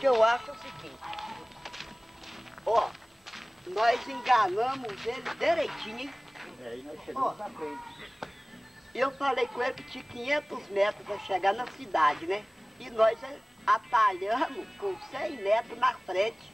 que eu acho é o seguinte. Ó, nós enganamos ele direitinho, hein? É, e nós chegamos Ó. na frente. Eu falei com ele que tinha 500 metros para chegar na cidade, né? E nós atalhamos com 100 metros na frente.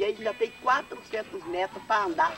E aí já tem 400 metros para andar.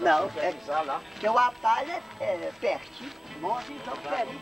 Não, lá. Porque o atalho é, é pertinho. Então peraí.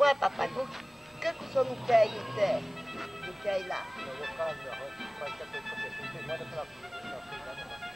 Ué, papai, por que, que o senhor não quer ir até? Não quer ir lá?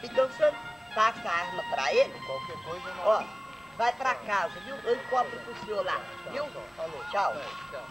Então o senhor passa a arma pra ele? Qualquer coisa não. Ó, vai pra casa, viu? Eu encontro com o senhor lá, viu? Falou. Tchau. Tchau.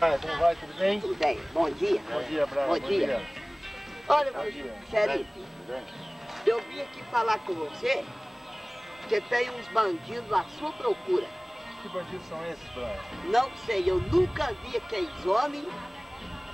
Ah, como vai? Tudo bem? Tudo bem, bom dia. Bom dia, Brian. Bom dia. Olha, Bom dia. xerife, Tudo bem? eu vim aqui falar com você que tem uns bandidos à sua procura. Que bandidos são esses, Brian? Não sei, eu nunca vi aqueles homens.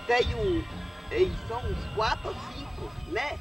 Tem um. Eles são uns quatro ou cinco, né?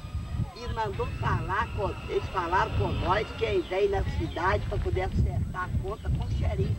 E mandou falar com. Eles falaram com nós que eles vêm na cidade para poder acertar a conta com o xerife.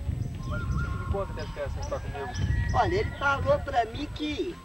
Mas que conta que querem acertar comigo? Olha, ele falou pra mim que,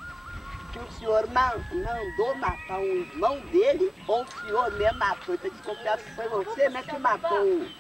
que o senhor ma- mandou matar um irmão dele, ou o senhor mesmo matou. Então desconfiado que foi você mesmo que matou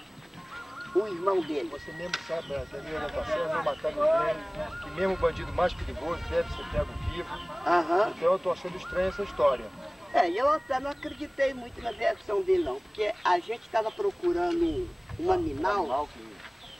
o, o irmão dele. Você mesmo sabe, Brian, que a minha orientação não matar ninguém, que mesmo o bandido mais perigoso deve ser pego vivo. Aham. Então eu tô achando estranha essa história. É, eu até não acreditei muito na versão dele não, porque a gente estava procurando um, um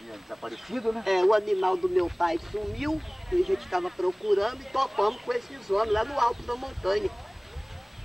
Tinha desaparecido, né? É, o animal do meu pai sumiu, e a gente estava procurando e topamos com esses homens lá no alto da montanha.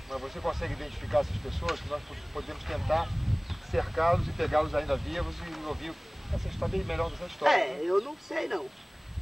Mas você consegue identificar essas pessoas que nós podemos tentar cercá-los e pegá-los ainda vivos e ouvir essa história bem melhor dessa história. É, eu não sei não.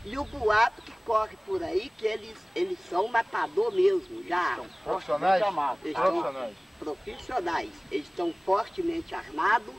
E o boato que corre por aí, que eles, eles são matador mesmo, já São Profissionais? Eles Profissionais. profissionais. Eles estão fortemente armados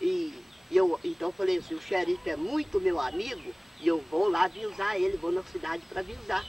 e eu então eu falei assim, o xerife é muito meu amigo e eu vou lá avisar ele, vou na cidade para avisar.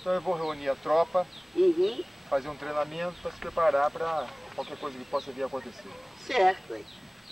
Então eu vou reunir a tropa, Uhum, fazer um treinamento para se preparar para qualquer coisa que possa vir a acontecer. certo. hein?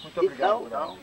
Muito obrigado, Então.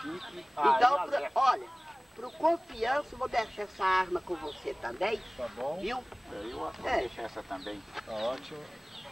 Fique Então, pra- olha, pro confiança, eu vou deixar essa arma com você também, Tá bom? viu? Eu vou É. deixar essa também. Tá ótimo.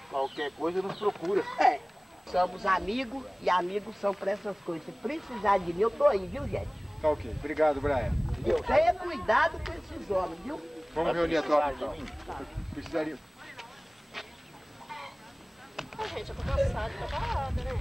Qualquer coisa nos procura. É. Somos amigos e amigos são para essas coisas. Se precisar de mim, eu tô aí, viu, gente? Tá ok. Obrigado, Brian. Tenha cuidado com esses homens, viu? Vamos reunir a tropa então. mim? Precisaria. Ô, gente, eu tô cansada, tô parada, né?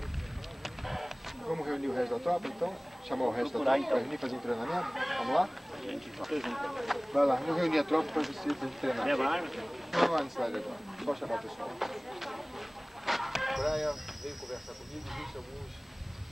Vamos reunir o resto da tropa então? Chamar o resto Procurar, da tropa então. para reunir fazer um treinamento? Vamos lá? A gente fica junto. Vai lá, vamos reunir a tropa para você fazer treinar. Leva a arma? Não vai necessidade agora. Só chamar o pessoal. Brian veio conversar comigo, disse alguns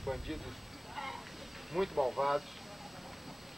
bandidos muito malvados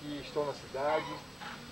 que estão na cidade.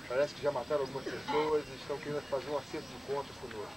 Parece que já mataram algumas pessoas e estão querendo fazer um acerto de contas conosco.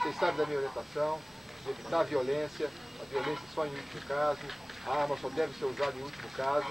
Vocês sabem da minha orientação, de evitar a violência, a violência só em último caso, a arma só deve ser usada em último caso,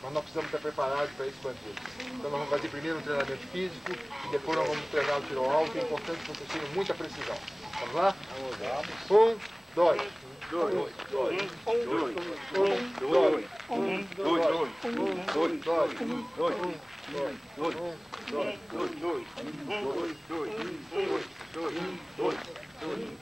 mas nós precisamos estar preparados para esse bandido. Então nós vamos fazer primeiro um treinamento físico e depois nós vamos treinar o tiro alto. É importante que vocês tenham muita precisão. Vamos lá? Dois, dois, Um, dois. dois, Um, dois. um, dois, dois, um, dois, dois, um, dois, dois, dois, dois, dois, dois, um, dois, dois, um, dois, dois, um, dois,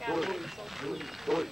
dois, dois,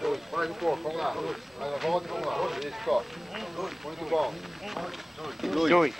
Dois. Mais um pouco, vamos lá. Mais uma volta e vamos lá. Isso, ó. Muito bom. dois,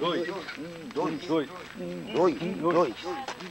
dois, dois, um, dois, dois, um, dois, dois,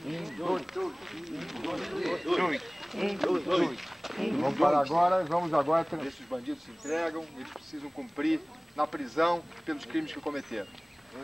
um, dois, dois, um, dois, dois, Vamos parar agora. Vamos agora ver se os bandidos se entregam. Eles precisam cumprir na prisão pelos crimes que cometeram.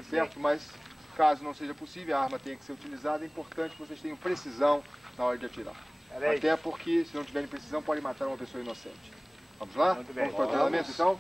Certo? Mas caso não seja possível, a arma tenha que ser utilizada. É importante que vocês tenham precisão na hora de atirar. Até porque, se não tiverem precisão, pode matar uma pessoa inocente. Vamos lá? Vamos para o treinamento, então?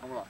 Vamos lá.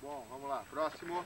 Bom, vamos lá. Próximo.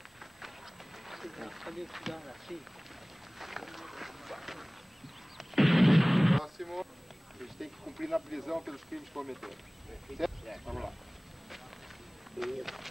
Próximo. Eles têm que cumprir na prisão pelos crimes que cometeram. Certo? Vamos lá.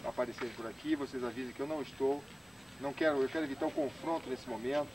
Aparecendo por aqui, vocês avisam que eu não estou. Não quero, eu quero evitar o confronto nesse momento.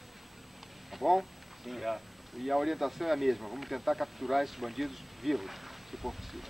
Tá bom? Sim, já. E a orientação é a mesma. Vamos tentar capturar esses bandidos vivos, se for possível.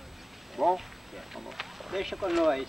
Tá bom? Vamos lá. Deixa com nós.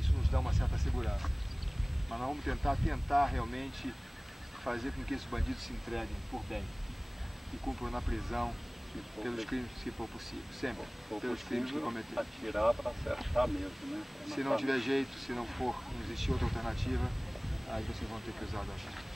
Isso nos dá uma certa segurança. Mas nós vamos tentar, tentar realmente fazer com que esses bandidos se entreguem por bem e cumpram na prisão for, pelos crimes que for possível, sempre, for pelos crimes que possível, cometeram. atirar para acertar mesmo, né? Pra Se não tiver jeito, se não for, não existir outra alternativa, aí vocês vão ter que usar da gente.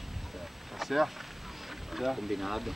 Tá certo? Combinado.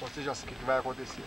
Você já sabe o que vai acontecer.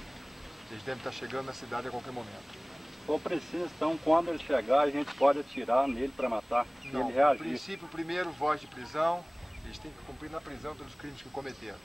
Eles devem estar chegando na cidade a qualquer momento. Se for preciso, então, quando ele chegar, a gente pode atirar nele para matar. Não, ele no reagir. princípio, primeiro, voz de prisão. Eles têm que cumprir na prisão pelos crimes que cometeram.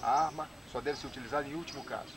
A arma só deve ser utilizada em último caso.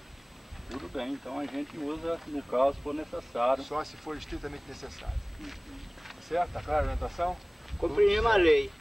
Tudo bem, então a gente usa no caso se for necessário. Só se for estritamente necessário. Tá certo? Tá claro a orientação? Cumprimos a lei.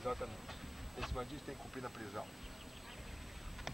Exatamente. Esses bandidos têm que cumprir na prisão.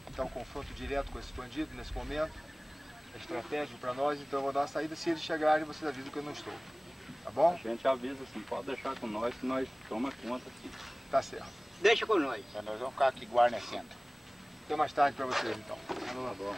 Então, confronto direto com esses bandidos nesse momento estratégico para nós, então eu vou dar uma saída. Se eles chegarem, vocês avisam que eu não estou. Tá A bom? gente avisa assim, pode deixar com nós que nós toma conta assim. Tá certo. Deixa com nós. Nós vamos ficar aqui guarnecendo. Até mais tarde para vocês, então. Tá bom.